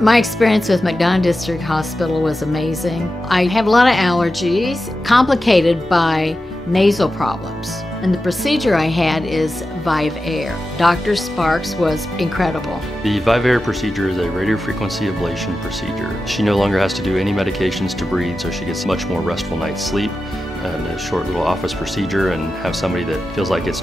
My experience with McDonough District Hospital was amazing. I have a lot of allergies, complicated by nasal problems. And the procedure I had is VivAir. Dr. Sparks was incredible. The VivAir procedure is a radiofrequency ablation procedure. She no longer has to do any medications to breathe, so she gets much more restful night's sleep and a short little office procedure and have somebody that feels like it's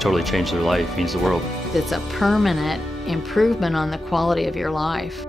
totally changed their life means the world. It's a permanent improvement on the quality of your life.